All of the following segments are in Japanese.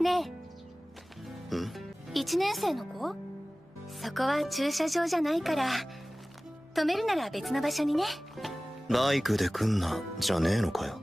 ねえ。ん？1年生の子？そこは駐車場じゃないから。止めるなら別の場所にね。バイクで来んなじゃねえのかよ。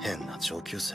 変な上級生。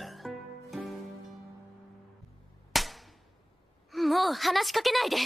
もう話しかけないで。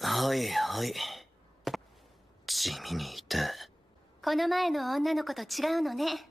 はいはい。地味にいて。この前の女の子と違うのね。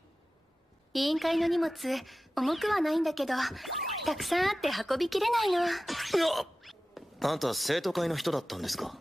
委員会の荷物重くはないんだけどたくさんあって運びきれないの。あんた生徒会の人だったんですか？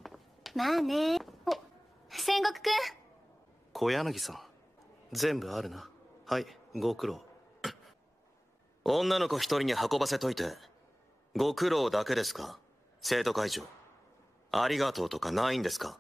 まあね。お戦国君小柳さん。全部あるな。はいご苦労。女の子一人に運ばせといてご苦労だけですか？生徒会長。ありがとうとかないんですか？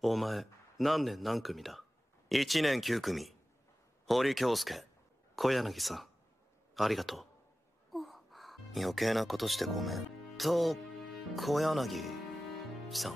お前何年何組だ？1年9組。堀京介。小柳さんありがとう。余計なことしてごめん。と小柳さん。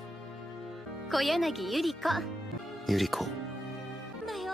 小柳ゆり子。ゆり子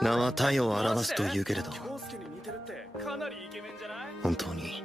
名は太陽を表すと言うけれど本当に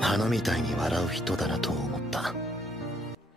花みたいに笑う人だなと思った。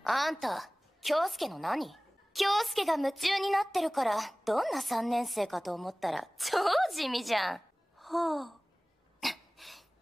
あんた京介の何？京介が夢中になってるからどんな3年生かと思ったら超地味じゃん。はあ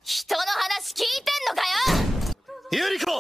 人の話聞いてんのかよ！ゆり子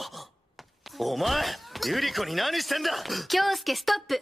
お前ゆり子に何してんだ？京介ストップ。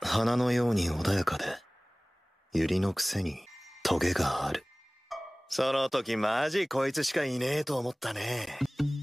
花のように穏やかで百合のくせにトゲがある。その時マジこいつしかいねえと思ったね。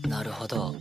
なるほど